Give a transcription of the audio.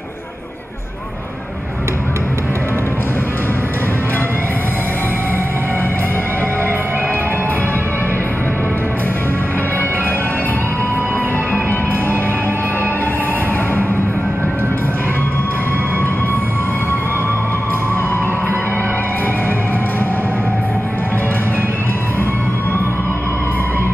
必要なの?